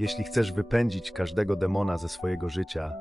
Jeśli chcesz wypędzić każdego demona ze swojego życia,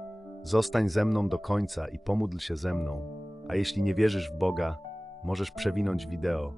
zostań ze mną do końca i pomódl się ze mną. A jeśli nie wierzysz w Boga, możesz przewinąć wideo.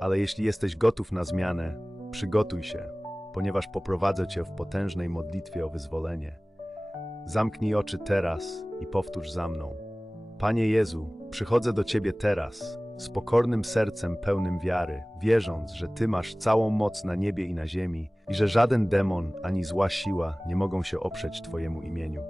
Ale jeśli jesteś gotów na zmianę, przygotuj się, ponieważ poprowadzę cię w potężnej modlitwie o wyzwolenie. Zamknij oczy teraz i powtórz za mną. Panie Jezu, przychodzę do Ciebie teraz, z pokornym sercem pełnym wiary, wierząc, że Ty masz całą moc na niebie i na ziemi i że żaden demon ani zła siła nie mogą się oprzeć Twojemu imieniu.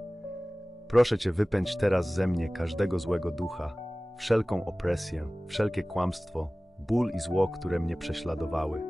Proszę Cię, wypędź teraz ze mnie każdego złego ducha, wszelką opresję, wszelkie kłamstwo, ból i zło, które mnie prześladowały.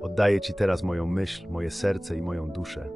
Oddaję Ci teraz moją myśl, moje serce i moją duszę.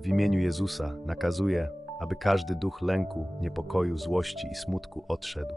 W imieniu Jezusa nakazuję, aby każdy duch lęku, niepokoju, złości i smutku odszedł.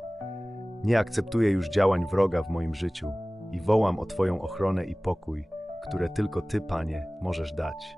Nie akceptuję już działań wroga w moim życiu i wołam o Twoją ochronę i pokój, które tylko Ty, Panie, możesz dać.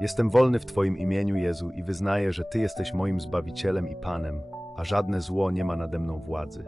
Jestem wolny w Twoim imieniu, Jezu, i wyznaję, że Ty jesteś moim Zbawicielem i Panem, a żadne zło nie ma nade mną władzy.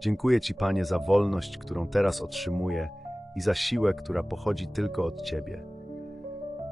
Dziękuję Ci, Panie, za wolność, którą teraz otrzymuję i za siłę, która pochodzi tylko od Ciebie.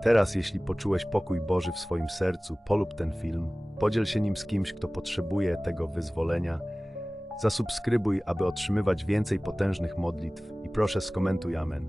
Teraz, jeśli poczułeś pokój Boży w swoim sercu, polub ten film, podziel się nim z kimś, kto potrzebuje tego wyzwolenia. Zasubskrybuj, aby otrzymywać więcej potężnych modlitw i proszę skomentuj Amen,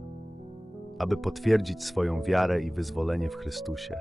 aby potwierdzić swoją wiarę i wyzwolenie w Chrystusie.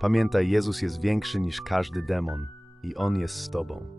Pamiętaj, Jezus jest większy niż każdy demon i On jest z Tobą.